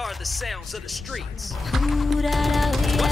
are the sounds of the streets. Ooh, da, da.